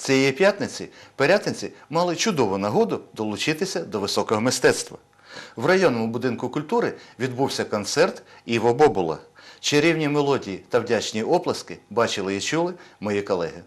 Цієї п'ятниці пирятинці мали чудову нагоду долучитися до високого мистецтва. В районному будинку культури відбувся концерт Іво Бобула. Чарівні мелодії та вдячні оплески бачили і чули мої колеги.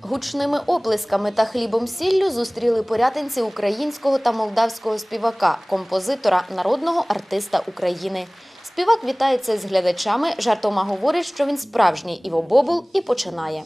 Гучними оплесками та хлібом сіллю зустріли порятинці українського та молдавського співака, композитора, народного артиста України. Співак вітається з глядачами, жартома говорить, що він справжній Іво Бобул і починає.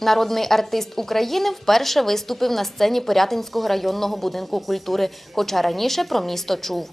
Народний артист України вперше виступив на сцені Порятинського районного будинку культури, хоча раніше про місто чув.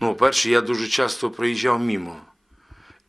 Ну, перше, я дуже часто проїжджав мімо.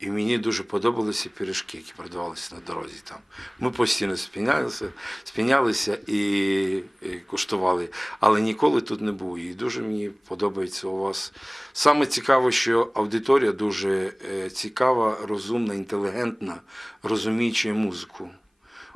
І мені дуже подобалися пиріжки, які продавалися на дорозі там. Ми постійно спінялися, спінялися і, куштували, але ніколи тут не був. І дуже мені подобається у вас. Саме цікаво, що аудиторія дуже е, цікава, розумна, інтелігентна, розуміючи музику.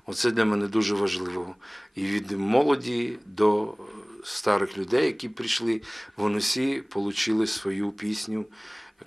Оце для мене дуже важливо. І від молоді до старих людей, які прийшли, вони всі отримали свою пісню.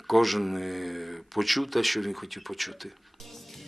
Кожен е, почув те, що він хотів почути.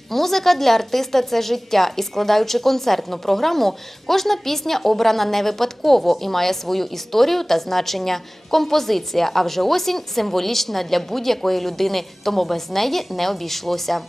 Музика для артиста це життя, і складаючи концертну програму, кожна пісня обрана не випадково і має свою історію та значення. Композиція, а вже осінь символічна для будь-якої людини, тому без неї не обійшлося.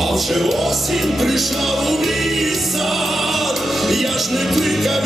А вже осінь прийшла у сад, я ж не кликав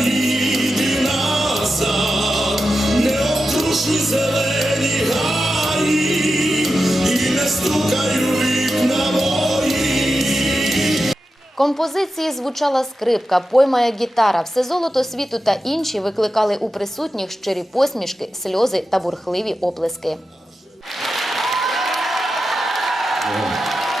Композиції звучала скрипка, поймає гітара, все золото світу та інші викликали у присутніх щирі посмішки, сльози та бурхливі оплески.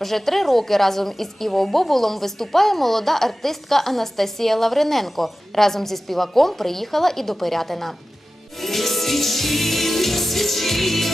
Вже три роки разом із Іво Бобулом виступає молода артистка Анастасія Лавриненко. Разом зі співаком приїхала і до Пирятина. Свічі, свічі,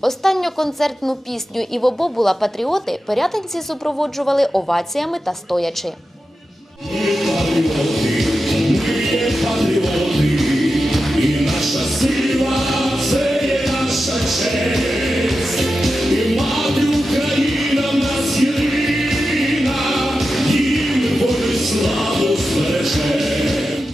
Останню концертну пісню Іво Бобула Патріоти пирятинці супроводжували оваціями та стоячи.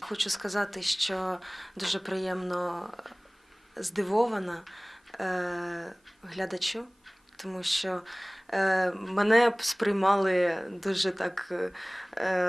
Хочу сказати, що дуже приємно здивована глядачу, тому що е, мене сприймали дуже так е,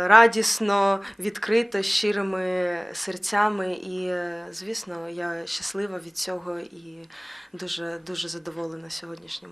радісно, відкрито, щирими серцями. І, е, звісно, я щаслива від цього і дуже, дуже задоволена сьогоднішнім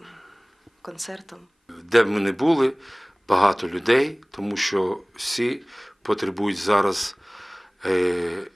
концертом. Де б ми не були, багато людей, тому що всі потребують зараз е,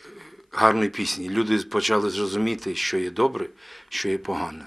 гарної пісні. Люди почали зрозуміти, що є добре, що є погане.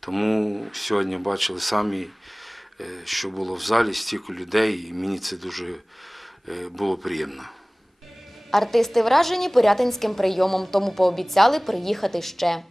Тому сьогодні бачили самі, е, що було в залі, стільки людей, і мені це дуже е, було приємно. Артисти вражені порятинським прийомом, тому пообіцяли приїхати ще.